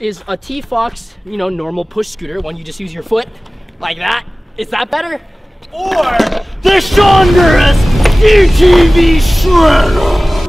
Is a T-Fox, you know, normal push scooter, one you just use your foot like that. Is that better? Or the Shonduras DTV Shredder?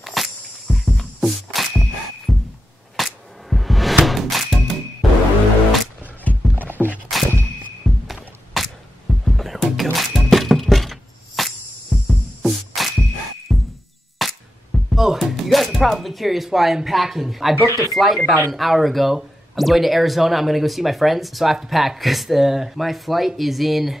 Curious why I'm packing. I booked a flight about an hour ago. I'm going to Arizona. I'm gonna go see my friends, so I have to pack because the my flight is in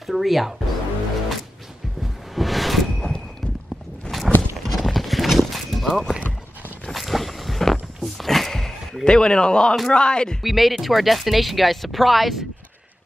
three hours. Well, they went in a long ride. We made it to our destination, guys. Surprise!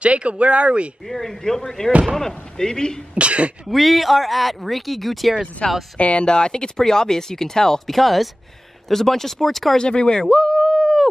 Jacob, where are we? We're in Gilbert, Arizona, baby. we are at Ricky Gutierrez's house, and uh, I think it's pretty obvious, you can tell, because there's a bunch of sports cars everywhere. Woo!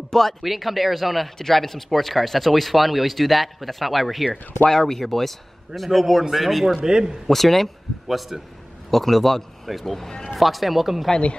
But we didn't come to Arizona to drive in some sports cars. That's always fun. We always do that, but that's not why we're here. Why are we here, boys? We're Snowboarding, baby. Snowboard, babe. What's your name? Weston. Welcome to the vlog. Thanks, Mo. Fox fam, welcome kindly.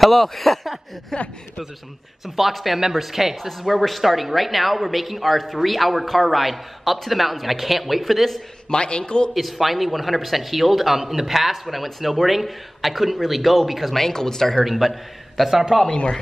Hello. Those are some, some Fox fam members. Okay, so this is where we're starting. Right now, we're making our three hour car ride up to the mountains. And I can't wait for this. My ankle is finally 100% healed. Um, in the past, when I went snowboarding, I couldn't really go because my ankle would start hurting, but that's not a problem anymore.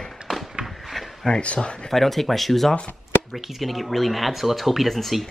All right, so if I don't take my shoes off, Ricky's gonna get really mad, so let's hope he doesn't see.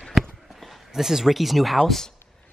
This is Ricky's new house.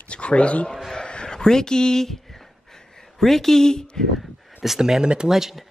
It's crazy. Ricky! Ricky! This is the man, the myth, the legend.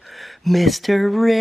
Mr. Rick!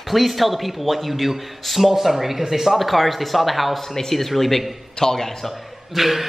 Please tell the people what you do. Small summary, because they saw the cars, they saw the house, and they see this really big, tall guy, so.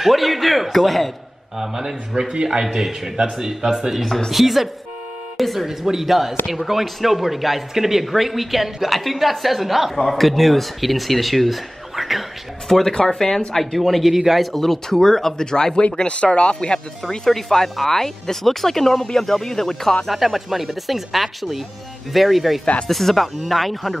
what do you do? Go ahead. Uh, my name's Ricky. I day trade. That's the that's the easiest. He's a wizard is what he does. And we're going snowboarding, guys. It's gonna be a great weekend. I think that says enough. Good news. He didn't see the shoes. We're good. For the car fans, I do want to give you guys a little tour of the driveway. We're gonna start off. We have the 335i. This looks like a normal BMW that would cost not that much money, but this thing's actually very, very fast. This is about 900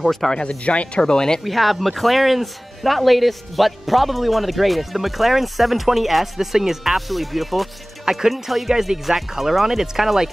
horsepower. It has a giant turbo in it. We have McLaren's, not latest, but probably one of the greatest. The McLaren 720S. This thing is absolutely beautiful. I couldn't tell you guys the exact color on it. It's kind of like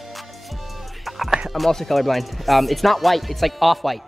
I'm also colorblind. Um, it's not white, it's like off-white.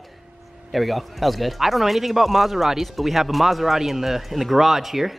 There we go, that was good. I don't know anything about Maseratis, but we have a Maserati in the in the garage here.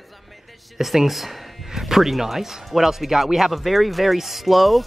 This thing's pretty nice. What else we got? We have a very, very slow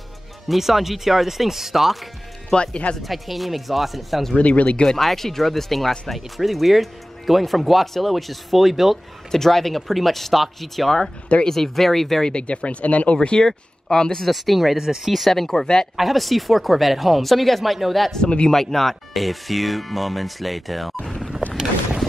Nissan GTR. This thing's stock, but it has a titanium exhaust and it sounds really, really good. I actually drove this thing last night. It's really weird going from Guaxilla, which is fully built, to driving a pretty much stock GTR. There is a very, very big difference. And then over here, um, this is a Stingray. This is a C7 Corvette. I have a C4 Corvette at home. Some of you guys might know that. Some of you might not. A few moments later.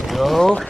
Go.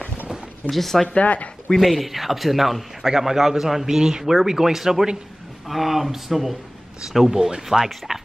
And just like that, we made it up to the mountain. I got my goggles on, beanie. Where are we going snowboarding? Um, Snowbowl. Snowbowl in Flagstaff.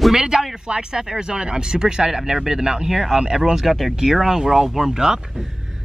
We made it down here to Flagstaff, Arizona. I'm super excited. I've never been to the mountain here. Um, everyone's got their gear on. We're all warmed up.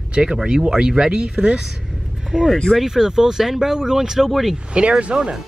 Jacob, are you are you ready for this? Of course. You ready for the full send, bro? We're going snowboarding in Arizona.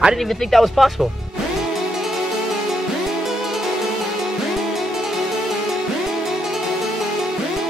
I didn't even think that was possible.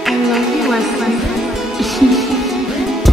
I love you, Wesley.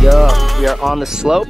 Yo, we are on the slope.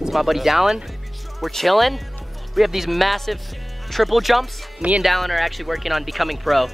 It's my buddy Dallin. We're chilling. We have these massive triple jumps. Me and Dallin are actually working on becoming pro.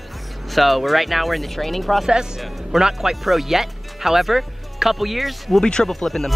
So we're right now we're in the training process. We're not quite pro yet. However, a couple years, we'll be triple flipping them.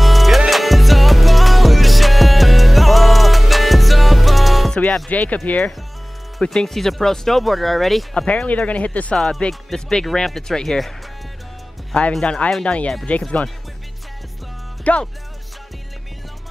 So we have Jacob here, who thinks he's a pro snowboarder already. Apparently they're gonna hit this uh, big this big ramp that's right here. I haven't done I haven't done it yet, but Jacob's going. Go!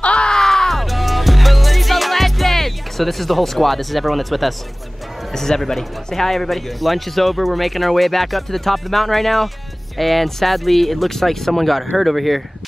Oh! He's a legend! So this is the whole squad. This is everyone that's with us. This is everybody. Say hi, everybody. Lunch is over. We're making our way back up to the top of the mountain right now. And sadly, it looks like someone got hurt over here.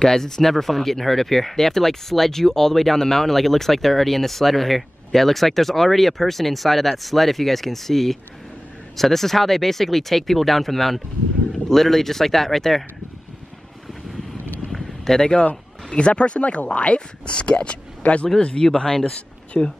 Guys, it's never fun getting hurt up here. They have to like sled you all the way down the mountain. Like it looks like they're already in the sled right here. Yeah, it looks like there's already a person inside of that sled if you guys can see. So this is how they basically take people down from the mountain. Literally just like that right there. There they go. Is that person like alive? Sketch. Guys, look at this view behind us too.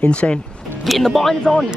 Insane. Getting the blind on.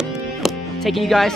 Taking you guys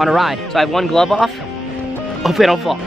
on a ride. So I have one glove off. Hopefully I don't fall.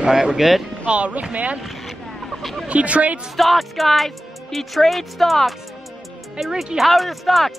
All right, we're good. Oh, Rick, man. He trades stocks, guys. He trades stocks. Hey, Ricky, how are the stocks?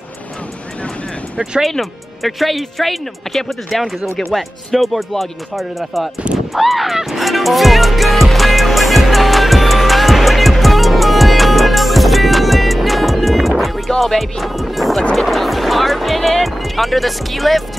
They're trading them. They're tra he's trading them. I can't put this down because it'll get wet. Snowboard vlogging is harder than I thought. I don't feel good babe, when you're not around. When you broke my heart, I was feeling down. Here we go, baby. Let's get the carbon in under the ski lift.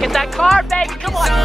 Get that car, baby. Come on.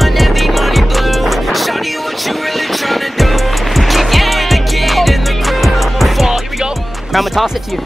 I'm gonna toss it to you.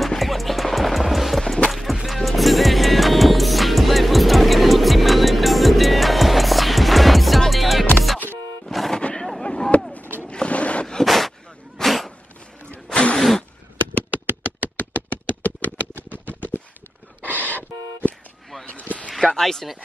Got ice in it.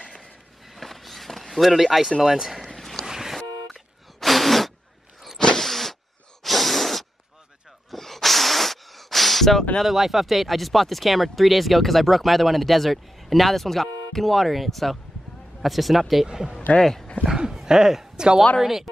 Literally ice in the lens. So another life update. I just bought this camera three days ago because I broke my other one in the desert, and now this one's got fing water in it. So that's just an update. Hey. Hey. It's got water in it.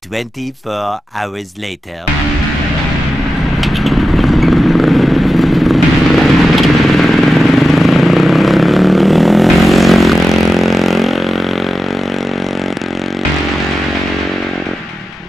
24 hours later.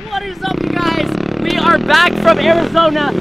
What is up, you guys? We are back from Arizona.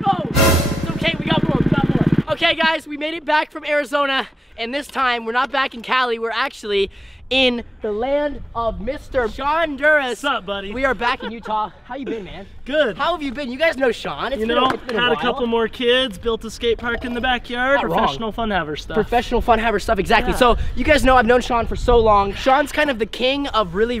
Oh, it's okay. We got more. We got more. Okay, guys, we made it back from Arizona, and this time we're not back in Cali. We're actually in the land of Mr. Shonduras. What's up, buddy? We are back in Utah. How you been, man? Good. How have you been? You guys know Sean. It's you been, know, been had a, a, couple more kids, built a skate park in the backyard, Not wrong. professional fun haver stuff. professional fun haver stuff exactly Yeah. so you guys know i've known sean for so long sean's kind of the king of really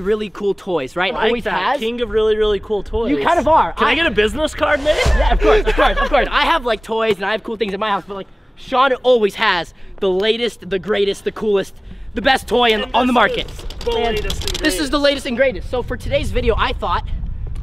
really cool toys right like always that. has King of really, really cool toys. You kind of are. Can I, I- get a business card made? yeah of course of course of course i have like toys and i have cool things in my house but like sean always has the latest the greatest the coolest the best toy in, on the market The And and this is the latest and greatest so for today's video i thought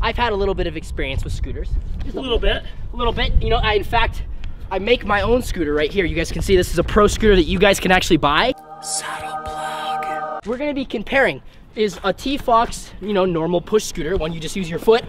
i've had a little bit of experience with scooters Just A little bit. a little bit. You know, I in fact, I make my own scooter right here. You guys can see this is a pro scooter that you guys can actually buy. Saddle plug. We're gonna be comparing is a T-Fox, you know, normal push scooter, one you just use your foot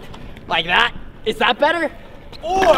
like that. Is that better? Or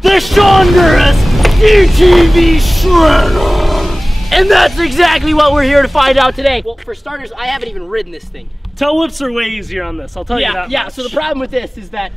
the Shonduras DTV Shredder. And that's exactly what we're here to find out today. Well, for starters, I haven't even ridden this thing. Tail whips are way easier on this. I'll tell you that. yeah. much. So the problem with this is that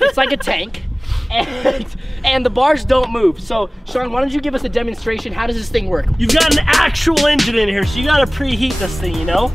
it's like a tank, and and the bars don't move. So Sean, why don't you give us a demonstration? How does this thing work? You've got an actual engine in here, so you gotta preheat this thing, you know?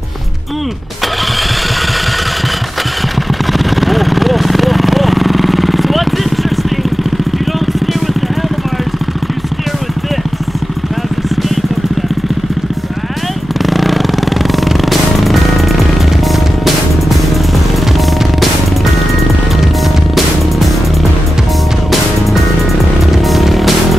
Mm.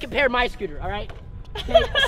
Compare my scooter, all right?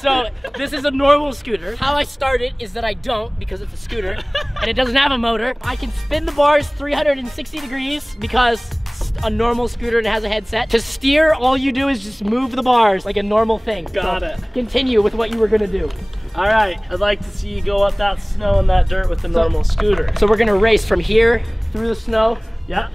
So this is a normal scooter. How I started is that I don't because it's a scooter and it doesn't have a motor. I can spin the bars 360 degrees because it's a normal scooter and it has a headset. To steer, all you do is just move the bars like a normal thing. Got So it. Continue with what you were gonna do. All right, I'd like to see you go up that snow and that dirt with the normal scooter. So we're gonna race from here through the snow Yep.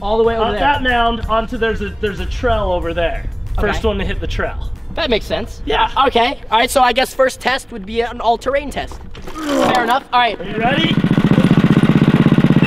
all the way over Up there. that mound onto there's a there's a trail over there. First Okay. one to hit the trail. That makes sense. Yeah. Okay. All right. So I guess first test would be an all-terrain test. Fair enough. All right. Are you ready?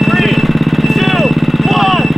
Three, two, one.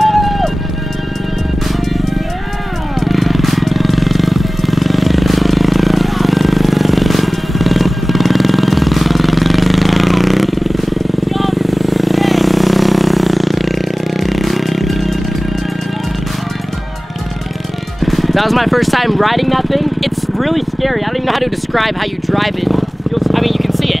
That was my first time riding that thing. It's really scary. I don't even know how to describe how you drive it. You'll, I mean, you can see it.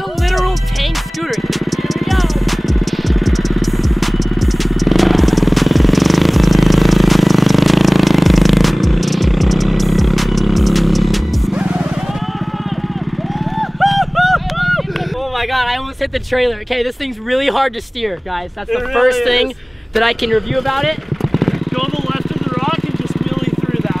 Hit the trailer. Okay, this thing's really hard to steer, guys. That's the really first thing that I can review about it. Go to the left of the rock and just wheelie through that.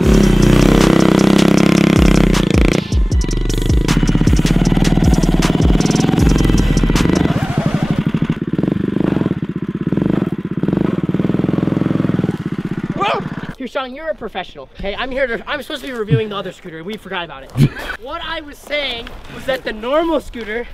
Here, Sean, you're a professional. Okay, I'm here to. I'm supposed to be reviewing the other scooter. We forgot about it. what I was saying was that the normal scooter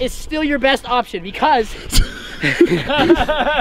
is still your best option because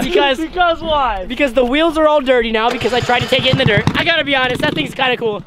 because Because why? because the wheels are all dirty now because I tried to take it in the dirt. I gotta be honest, that thing's kind of cool.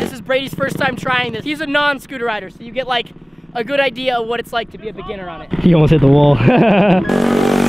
This is Brady's first time trying this. He's a non-scooter rider, so you get like a good idea of what it's like to be a beginner on it. He almost hit the wall.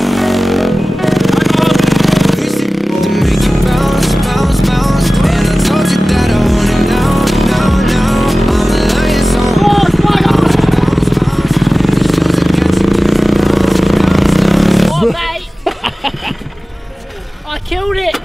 I killed it!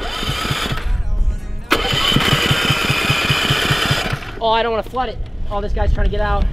Oh, I don't want to flood it. Oh, this guy's trying to get out.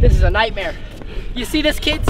This is a nightmare. You see this, kids?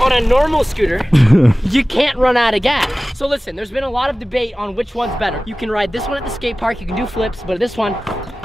On a normal scooter, you can't run out of gas. So listen, there's been a lot of debate on which one's better. You can ride this one at the skate park, you can do flips, but this one,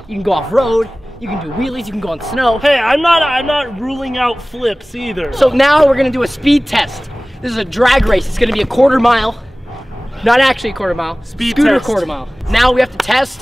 you can go off-road, you can do wheelies, you can go on snow. Hey, I'm not. I'm not ruling out flips either. So now we're gonna do a speed test. This is a drag race. It's gonna be a quarter mile. Not actually a quarter mile. Speed Scooter test. quarter mile. Now we have to test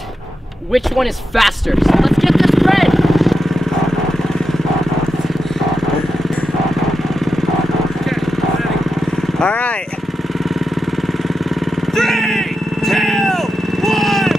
which one is faster. So let's get this All right. Three, two, one.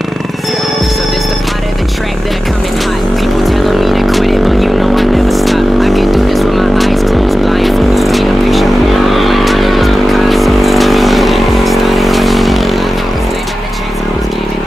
So this the part of the track that coming hot. People telling me to quit it, but you know I never stop. I can do this with my eyes closed, blindfolded. Paint a picture of me like my name is Picasso. Started questioning the life I was living, the chance I was given.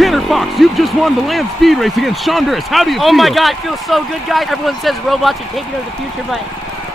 Tanner Fox, you've just won the land speed race against Shonduras. How do you Oh feel? Oh my god, it feels so good, guys. Everyone says robots are taking over the future, but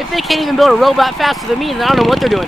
if they can't even build a robot faster than me, then I don't know what they're doing.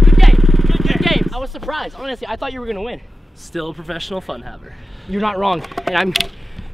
Good game. Good, good game. I was surprised. Honestly, I thought you were gonna win. Still a professional fun haver. You're not wrong, and I'm.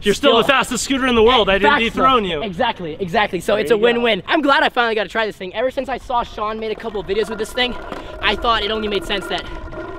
You're still, the fastest scooter in the world. I didn't dethrone you. Exactly, exactly. So it's a win-win. I'm glad I finally got to try this thing. Ever since I saw Sean made a couple of videos with this thing, I thought it only made sense that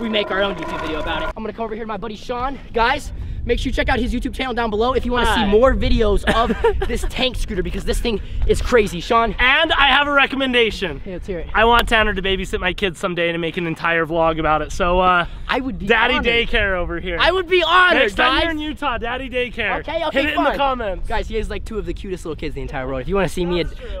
we make our own YouTube video about it. I'm gonna come over here to my buddy Sean. Guys, make sure you check out his YouTube channel down below if you want to see more videos of this tank scooter because this thing is crazy. Sean, And I have a recommendation. hey, let's hear it. I want Tanner to babysit my kids someday and make an entire vlog about it. So, uh, I would be Daddy honored. Daycare over here. I would be honored, Next time guys. you're in Utah, Daddy Daycare. Okay, okay, Hit it fine. in the comments. Guys, he has like two of the cutest little kids in the entire world. If you want to see me a,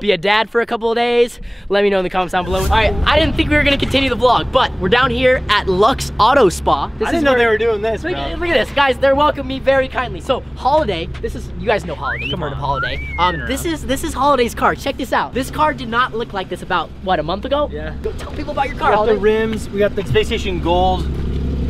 be a dad for a couple of days, let me know in the comments down below. All right, I didn't think we were gonna continue the vlog, but we're down here at Lux Auto Spa. This I is didn't know where- they were doing this, Look, bro. look at this, guys. They're welcoming me very kindly. So, Holiday, this is you guys know Holiday. You've heard of Holiday. Um, this is this is Holiday's car. Check this out. This car did not look like this about what a month ago. Yeah. Go tell people about your car. We got the rims. We got the Space Station Gold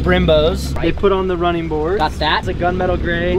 Brembos. They put on the running boards. Got that. It's a gunmetal gray.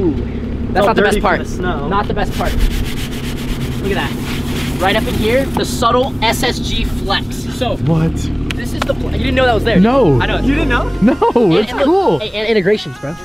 That's not the best part. the snow. Not the best part. Look at that. Right up in here, the subtle SSG flex. So What? this is the. You didn't know that was there. No. I know. You didn't know? No, it's and cool. And integrations, bro.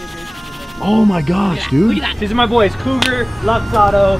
Oh my gosh, Look dude. at that. These are my boys, Cougar, Lux Auto.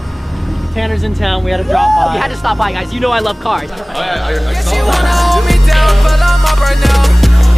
Tanner's in town. We had to drop by. You had to stop by, guys. You know I love cars. Guess you wanna hold me down, but I'm up right now.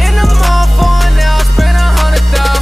In the mall for an hour, spend a hundred thou.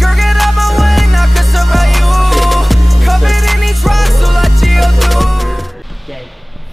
Girl, get out my way, not cause about you. Covered in these rocks, so like Geo do. Okay.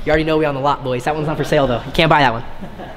You already know we on the lot, boys. That one's not for sale though. You can't buy that one.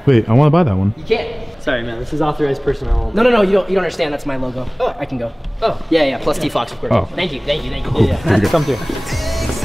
Wait, I want to buy that one. You can't. Sorry, man. This is authorized personnel. No, no, no. You don't. You don't understand. That's my logo. Oh, I can go. Oh, yeah, yeah. Plus T Fox, of course. Oh. Thank you, thank you, thank you. Yeah, yeah. Come through.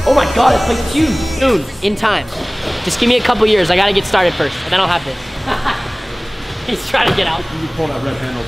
Oh my god, this place is huge. Soon, in time. Just give me a couple years. I gotta get started first, and then I'll have this. He's trying to get out.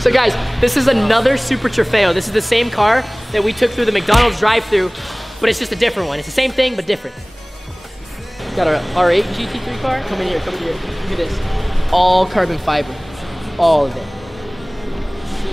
So guys, this is another Super Trofeo. This is the same car that we took through the McDonald's drive-through, but it's just a different one. It's the same thing, but different. Got our R8 GT3 car. Come in here, come in here. Look at this. All carbon fiber. All of it.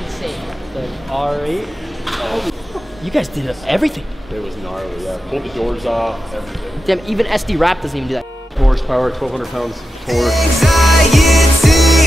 Insane. The R8. You guys did everything. It was gnarly, yeah. Pulled the doors off, everything. Damn, even SD Rap doesn't even do that. Horsepower, 1,200 pounds torque. Anxiety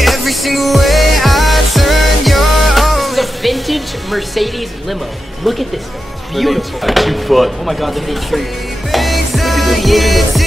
every single way I turn your It's a vintage Mercedes limo. Look at this thing. It's beautiful. A two foot. Oh my god, look at the interior. Anxiety,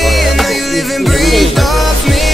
I know you live and breathe off me.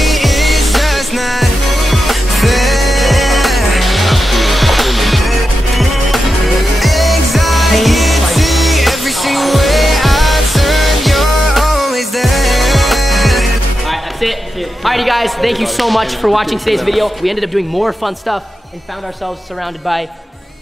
It. Alright, you guys, thank you so much for watching today's video. We ended up doing more fun stuff and found ourselves surrounded by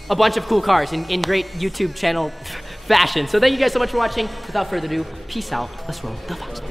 a bunch of cool cars in, in great YouTube channel fashion. So thank you guys so much for watching. Without further ado, peace out. Let's roll the Fox.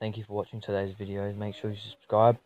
Thank you for watching today's videos. Make sure you subscribe,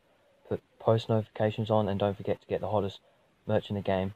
put post notifications on, and don't forget to get the hottest merch in the game.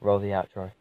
Roll the outro.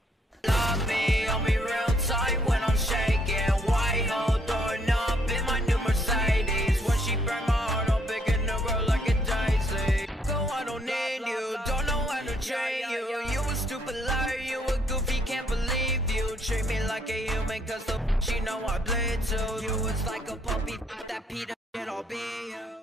I too. You was like a puppy, that Peter shit, I'll be.